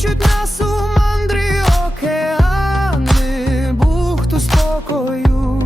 кличуть нас у мандрі, океани, бухту спокою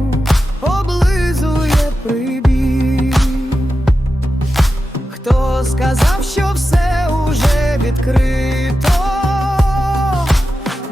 облизує прибій. Хто сказав, що все уже відкрито?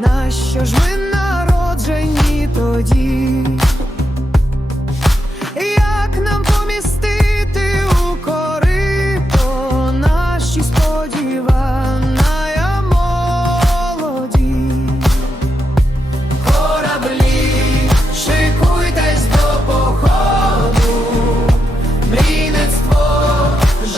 Нащо ж ми?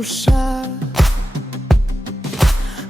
душа,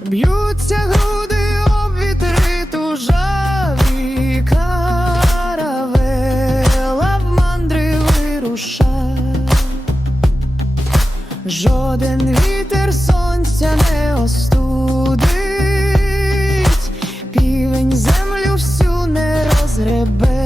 б'ються груди об вітри тужаві каравела мандри вируша, жоден вітер сонця не остудить, півень землю всю не розгребе.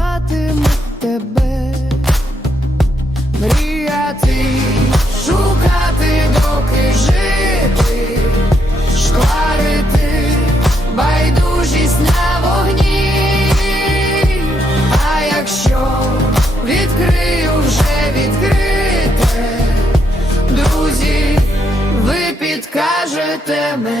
тебе.